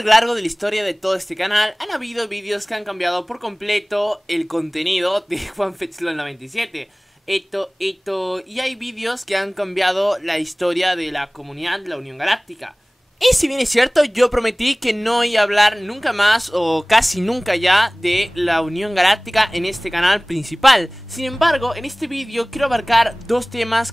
Lo largo de la historia de todo este canal han habido vídeos que han cambiado por completo el contenido de Juan 97 Esto, esto, y hay vídeos que han cambiado la historia de la comunidad de la Unión Galáctica. Y si bien es cierto, yo prometí que no iba a hablar nunca más o casi nunca ya de la Unión Galáctica en este canal principal. Sin embargo, en este vídeo quiero abarcar dos temas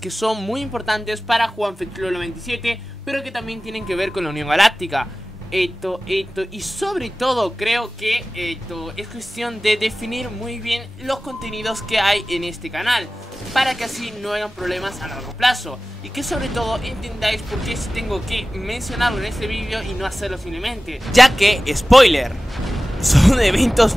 que son muy importantes para Juan 97 pero que también tienen que ver con la Unión Galáctica esto, esto y sobre todo creo que esto es cuestión de definir muy bien los contenidos que hay en este canal para que así no hagan problemas a largo plazo. Y que sobre todo entendáis por qué tengo que mencionarlo en este vídeo y no hacerlo simplemente. Ya que, spoiler, son eventos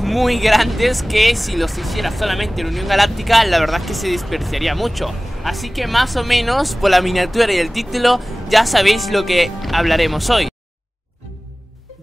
muy grandes que si los hiciera solamente en Unión Galáctica la verdad es que se dispersaría mucho. Así que más o menos por la miniatura y el título ya sabéis lo que hablaremos hoy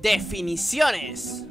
definiciones.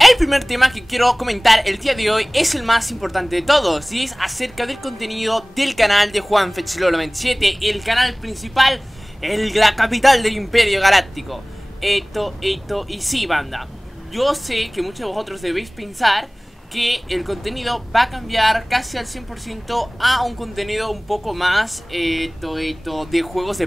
El primer tema que quiero comentar el día de hoy es el más importante de todos y es acerca del contenido del canal de Juan Fetchlolo 27, el canal principal, el, la capital del Imperio Galáctico. Esto, esto y sí, banda. Yo sé que muchos de vosotros debéis pensar que el contenido va a cambiar casi al 100% a un contenido un poco más eh, de juegos de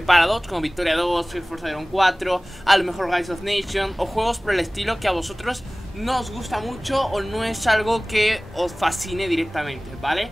Paradox como Victoria 2, Street Force Iron 4, a lo mejor Rise of Nation o juegos por el estilo que a vosotros no os gusta mucho o no es algo que os fascine directamente, ¿vale?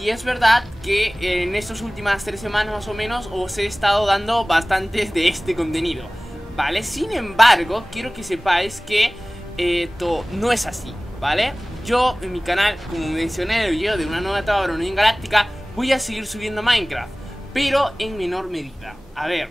Y es verdad que en estas últimas tres semanas más o menos os he estado dando bastante de este contenido, ¿vale? Sin embargo, quiero que sepáis que esto no es así, ¿vale? Yo en mi canal, como mencioné en el video de una nueva etapa de Unión Galáctica, voy a seguir subiendo Minecraft, pero en menor medida. A ver,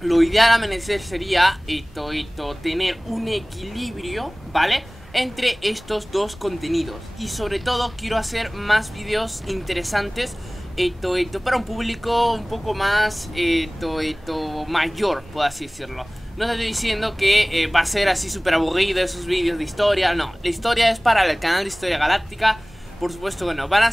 lo ideal a amanecer sería esto, esto, tener un equilibrio, ¿vale? Entre estos dos contenidos. Y sobre todo quiero hacer más videos interesantes esto, esto, para un público un poco más, esto, esto, mayor, por así decirlo. No estoy diciendo que eh, va a ser así súper aburrido esos vídeos de historia, no. La historia es para el canal de Historia Galáctica. Por supuesto, bueno, van a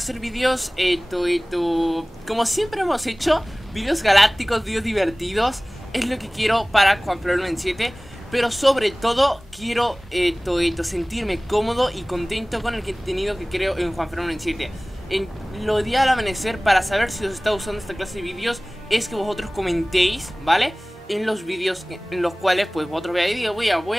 ser vídeos, esto, como siempre hemos hecho, vídeos galácticos, vídeos divertidos. Es lo que quiero para Juan Pablo 7 pero sobre todo quiero esto, sentirme cómodo y contento con el contenido que creo en Juan Fernando 7 en lo día al amanecer para saber si os está usando esta clase de vídeos es que vosotros comentéis, ¿vale? en los vídeos en los cuales pues vosotros veáis digo, voy a, voy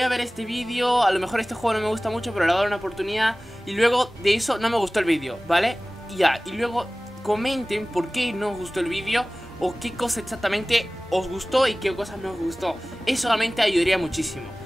a ver este vídeo, a lo mejor este juego no me gusta mucho, pero le voy a dar una oportunidad y luego de eso no me gustó el vídeo, ¿vale? Ya, y luego comenten por qué no os gustó el vídeo o qué cosa exactamente os gustó y qué cosas no os gustó. Eso realmente ayudaría muchísimo.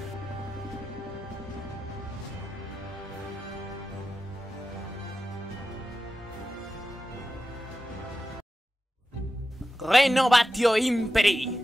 Renovatio Imperi.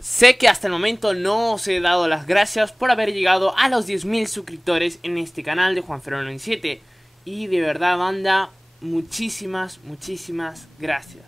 Sé que hasta el momento no os he dado las gracias por haber llegado a los 10.000 suscriptores en este canal de Juan 97 Y de verdad banda, muchísimas, muchísimas gracias.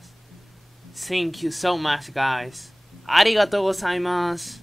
Thank you so much guys. Arigato gozaimasu.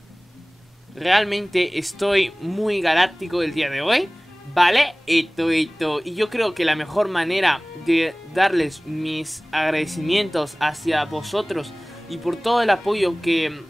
Realmente estoy muy galáctico el día de hoy ¿Vale? Esto, esto. Y yo creo que la mejor manera de darles mis agradecimientos hacia vosotros y por todo el apoyo que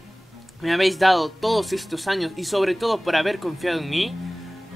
me habéis dado todos estos años y sobre todo por haber confiado en mí,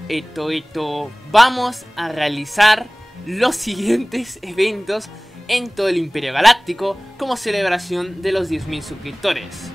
esto, esto, vamos a realizar los siguientes eventos en todo el Imperio Galáctico como celebración de los 10.000 suscriptores.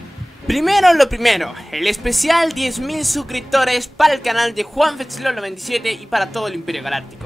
Primero lo primero, el especial 10.000 suscriptores para el canal de Juan 97 y para todo el Imperio Galáctico.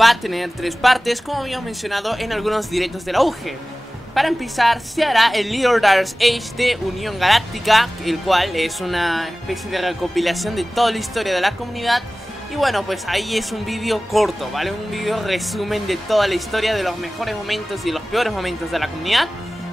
Va a tener tres partes como habíamos mencionado en algunos directos de la UG. Para empezar, se hará el Little Dark Age de Unión Galáctica, el cual es una especie de recopilación de toda la historia de la comunidad. Y bueno, pues ahí es un vídeo corto, ¿vale? Un vídeo resumen de toda la historia, de los mejores momentos y los peores momentos de la comunidad.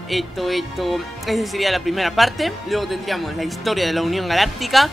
Esto, esto, esa sería la primera parte. Luego tendríamos la historia de la Unión Galáctica,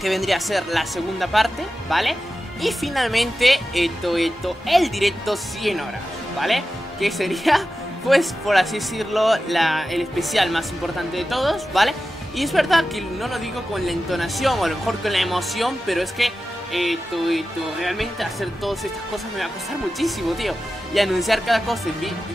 que vendría a ser la segunda parte, ¿vale? Y finalmente, esto, esto, el directo 100 horas, ¿vale? Que sería pues, por así decirlo, el especial más importante de todos, ¿vale? Y es verdad que no lo digo con la entonación o a lo mejor con la emoción, pero es que esto, realmente hacer todas estas cosas me va a costar muchísimo, tío. Y anunciar cada cosa,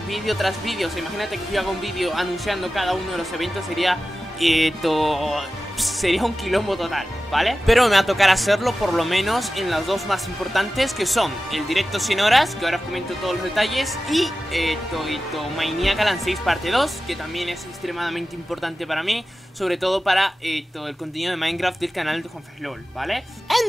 vídeo tras vídeo. imagínate que yo haga un vídeo anunciando cada uno de los eventos, sería esto pss, sería un quilombo total, ¿vale? Pero me va a tocar hacerlo por lo menos en las dos más importantes que son el directo 100 horas, que ahora os comento todos los detalles, y eh, Toito Maniac 6 parte 2, que también es extremadamente importante para mí, sobre todo para eh, todo el contenido de Minecraft del canal de Juan LOL, ¿vale? En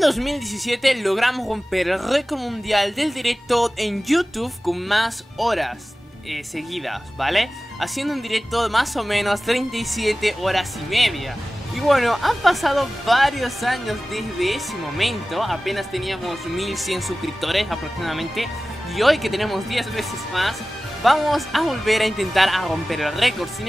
2017 logramos romper el récord mundial del directo en YouTube con más horas eh, seguidas, ¿vale? Haciendo un directo de más o menos 37 horas y media. Y bueno, han pasado varios años desde ese momento, apenas teníamos 1100 suscriptores aproximadamente, y hoy que tenemos 10 veces más, vamos a volver a intentar a romper el récord. Sin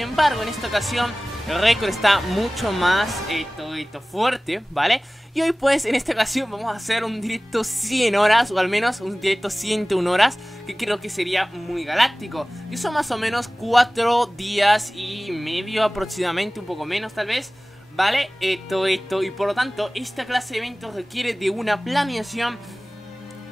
embargo, en esta ocasión el récord está mucho más esto, esto, fuerte, ¿vale? Y hoy pues en esta ocasión vamos a hacer un directo 100 horas o al menos un directo 101 horas que creo que sería muy galáctico. Y son más o menos 4 días y medio aproximadamente, un poco menos tal vez. ¿Vale? Esto, esto, y por lo tanto, esta clase de eventos requiere de una planeación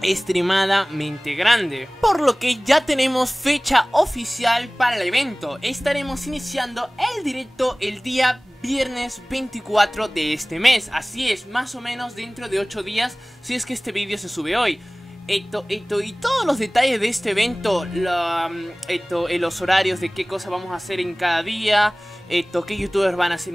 extremadamente grande. Por lo que ya tenemos fecha oficial para el evento. Estaremos iniciando el directo el día viernes 24 de este mes. Así es, más o menos dentro de 8 días si es que este vídeo se sube hoy. Esto, esto, y todos los detalles de este evento, la, mm, esto, eh, los horarios de qué cosa vamos a hacer en cada día, esto, qué youtubers van a ser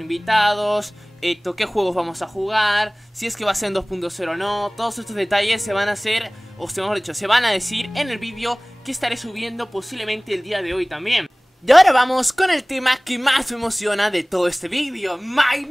invitados, esto, qué juegos vamos a jugar, si es que va a ser en 2.0 o no, todos estos detalles se van a hacer, o se mejor dicho, se van a decir en el vídeo que estaré subiendo posiblemente el día de hoy también. Y ahora vamos con el tema que más me emociona de todo este vídeo, My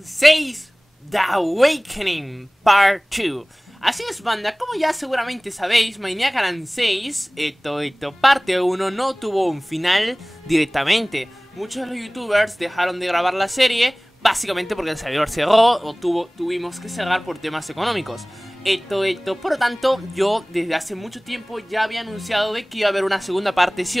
6 The Awakening Part 2. Así es, banda, como ya seguramente sabéis, Maniac 6, esto, esto, parte 1 no tuvo un final directamente. Muchos de los youtubers dejaron de grabar la serie, básicamente porque el servidor cerró o tuvo, tuvimos que cerrar por temas económicos. Esto, esto, por lo tanto, yo desde hace mucho tiempo ya había anunciado de que iba a haber una segunda parte sí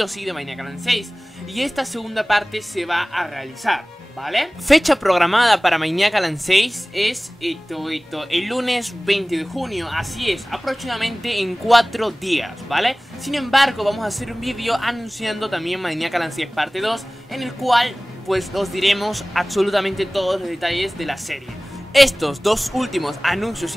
o sí de Maniac 6. Y esta segunda parte se va a realizar. ¿Vale? Fecha programada para Maniac Alan 6 es esto, esto, el lunes 20 de junio, así es, aproximadamente en 4 días, ¿vale? Sin embargo, vamos a hacer un vídeo anunciando también Maniac Alan 6 parte 2, en el cual pues os diremos absolutamente todos los detalles de la serie. Estos dos últimos anuncios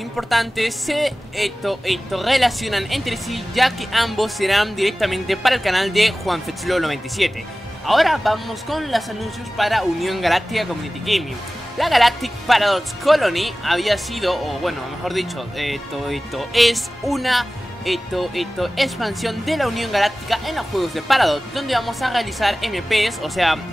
importantes se esto, esto, relacionan entre sí ya que ambos serán directamente para el canal de JuanFetzlo97. Ahora vamos con los anuncios para Unión Galáctica Community Gaming. La Galactic Paradox Colony había sido, o bueno, mejor dicho, esto, esto, es una esto, esto, expansión de la Unión Galáctica en los juegos de Paradox, donde vamos a realizar MPs, o sea,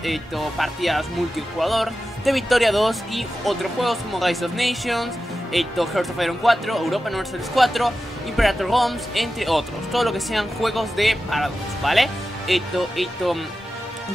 esto, partidas multijugador de Victoria 2 y otros juegos como Rise of Nations, esto, Hearts of Iron 4, Europa Universalis 4, Imperator Homes, entre otros, todo lo que sean juegos de Paradox, ¿vale? Esto, esto,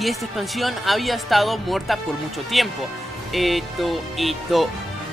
y esta expansión había estado muerta por mucho tiempo. Esto, esto,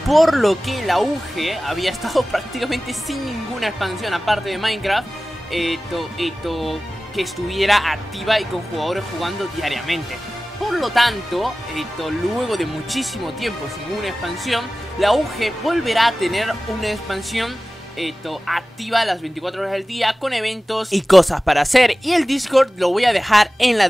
por lo que la UG había estado prácticamente sin ninguna expansión aparte de Minecraft. Esto, esto, que estuviera activa y con jugadores jugando diariamente. Por lo tanto, esto, luego de muchísimo tiempo sin una expansión, la UG volverá a tener una expansión esto, activa las 24 horas del día con eventos y cosas para hacer. Y el Discord lo voy a dejar en la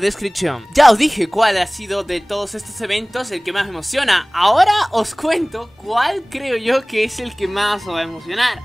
descripción. Ya os dije cuál ha sido de todos estos eventos el que más emociona. Ahora os cuento cuál creo yo que es el que más os va a emocionar.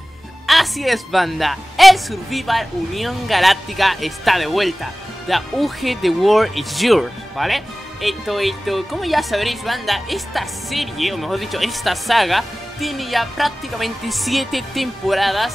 Así es, banda. El Survival Unión Galáctica está de vuelta. The UG The War is yours, ¿vale? Esto, esto, como ya sabréis, banda, esta serie, o mejor dicho, esta saga tiene ya prácticamente 7 temporadas,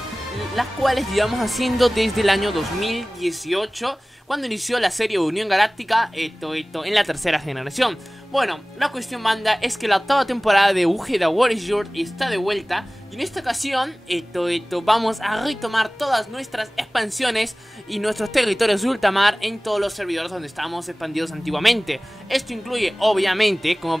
las cuales llevamos haciendo desde el año 2018, cuando inició la serie Unión Galáctica, esto, esto, en la tercera generación. Bueno, la cuestión manda es que la octava temporada de The Warrior está de vuelta y en esta ocasión, esto, esto, vamos a retomar todas nuestras expansiones y nuestros territorios de ultramar en todos los servidores donde estábamos expandidos antiguamente. Esto incluye, obviamente, como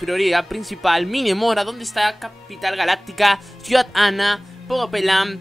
prioridad principal, Minemora, donde está Capital Galáctica, Ciudad Ana, Pogopelam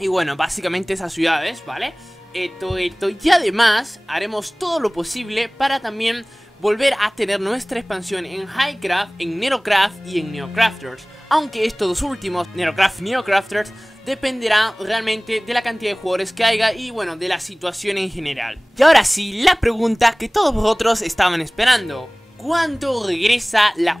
y bueno, básicamente esas ciudades, ¿vale? Esto, esto, y además haremos todo lo posible para también volver a tener nuestra expansión en Highcraft, en Nerocraft y en Neocrafters. Aunque estos dos últimos, Nerocraft y Neocrafters, dependerá realmente de la cantidad de jugadores que haya y bueno, de la situación en general. Y ahora sí, la pregunta que todos vosotros estaban esperando. ¿Cuándo regresa la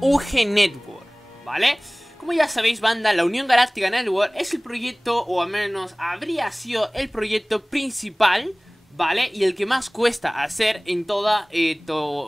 UG Network? ¿vale? Como ya sabéis, banda, la Unión Galáctica Network es el proyecto, o al menos habría sido el proyecto principal, ¿vale? Y el que más cuesta hacer en todo eh,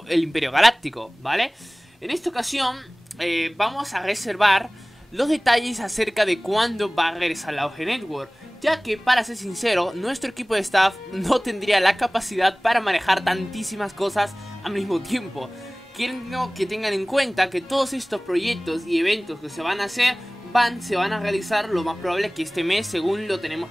el Imperio Galáctico, ¿vale? En esta ocasión eh, vamos a reservar los detalles acerca de cuándo va a regresar la OG Network ya que para ser sincero, nuestro equipo de staff no tendría la capacidad para manejar tantísimas cosas al mismo tiempo. Quiero que tengan en cuenta que todos estos proyectos y eventos que se van a hacer van, se van a realizar lo más probable que este mes según lo tenemos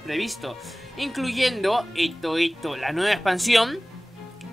previsto. Incluyendo esto, esto, la nueva expansión,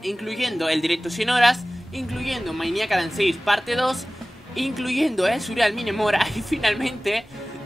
incluyendo el directo 100 horas, incluyendo Maniac 6 parte 2, incluyendo el Surreal Minemora y finalmente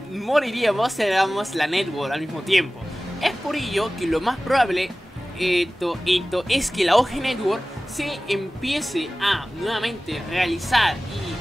moriríamos si hagamos la network al mismo tiempo. Es por ello que lo más probable esto, esto, es que la OG Network se empiece a nuevamente realizar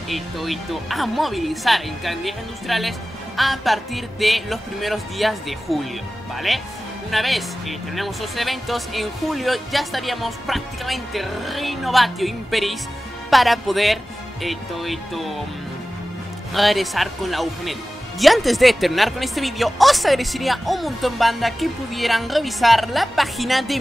y esto, esto, a movilizar en candidatos industriales a partir de los primeros días de julio, ¿vale? Una vez que tenemos esos eventos, en julio ya estaríamos prácticamente renovatio imperis para poder esto, esto, mm, regresar con la Network. Y antes de terminar con este vídeo, os agradecería un montón banda que pudieran revisar la página de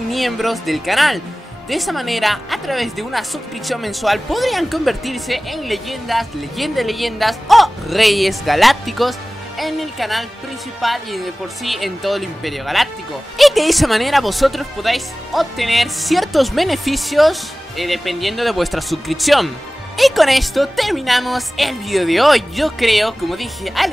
miembros del canal. De esa manera, a través de una suscripción mensual, podrían convertirse en leyendas, leyendas, leyendas o reyes galácticos en el canal principal y de por sí en todo el Imperio Galáctico. Y de esa manera vosotros podáis obtener ciertos beneficios eh, dependiendo de vuestra suscripción. Y con esto terminamos el vídeo de hoy Yo creo, como dije al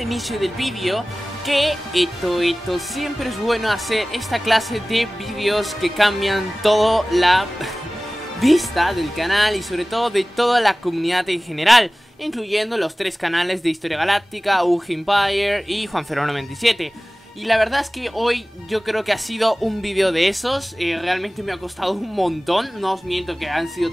inicio del vídeo Que esto, esto siempre es bueno hacer esta clase de vídeos que cambian toda la vista del canal Y sobre todo de toda la comunidad en general Incluyendo los tres canales de Historia Galáctica, UG Empire y Juan 97 y la verdad es que hoy yo creo que ha sido un vídeo de esos eh, Realmente me ha costado un montón No os miento que han sido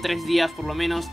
tres días por lo menos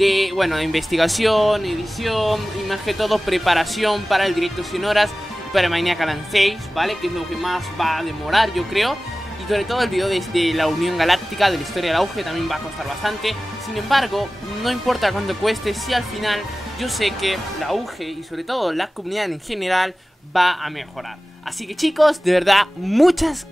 de, bueno, investigación, edición y más que todo preparación para el directo 100 horas para mañana Calan 6, ¿vale? Que es lo que más va a demorar, yo creo. Y sobre todo el video desde la Unión Galáctica, de la historia del auge, también va a costar bastante. Sin embargo, no importa cuánto cueste, si al final yo sé que la auge y sobre todo la comunidad en general va a mejorar. Así que chicos, de verdad, muchas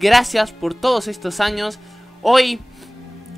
gracias por todos estos años. Hoy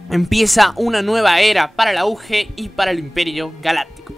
empieza una nueva era para el auge y para el imperio galáctico.